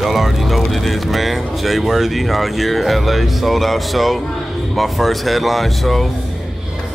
Y'all already know what it is, man. Jay Worthy out here, LA, sold out show. My first headline show.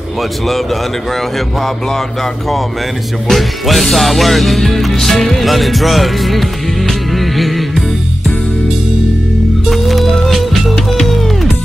Much love to undergroundhiphopblog.com, man. It's your boy. Westside Worthy, London Drugs.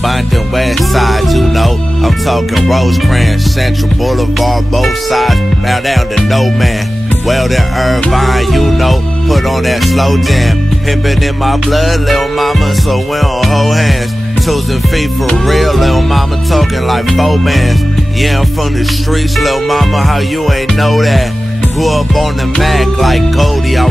Bondi West Side, you know. I'm talking Rosecrans, Central Boulevard, both sides. Bow down to no man. Well, Weldon Irvine, you know. Put on that slow jam. Pimpin' in my blood, little mama, so we don't hold hands. Toes and feet for real, little mama talking like four bands. Yeah, I'm from the streets, little mama, how you ain't know that? Grew up on the Mac like Cody, I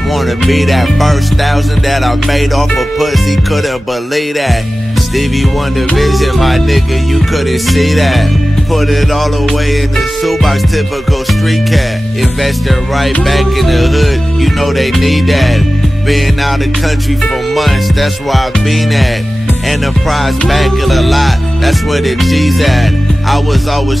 wanna be that first thousand that I made off a of pussy, couldn't believe that. Stevie Wonder Vision, my nigga, you couldn't see that. Put it all away in the shoebox, typical street cat. Invested right back in the hood, you know they need that. Been out of country for months, that's where I've been at. Enterprise back in a lot, that's where the G's at. I was always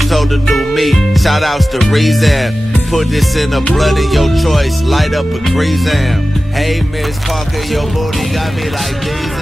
told to do me, shout outs to Reason. Put this in the blood of your choice, light up a Greasam. Hey, Miss Parker, your booty got me like these.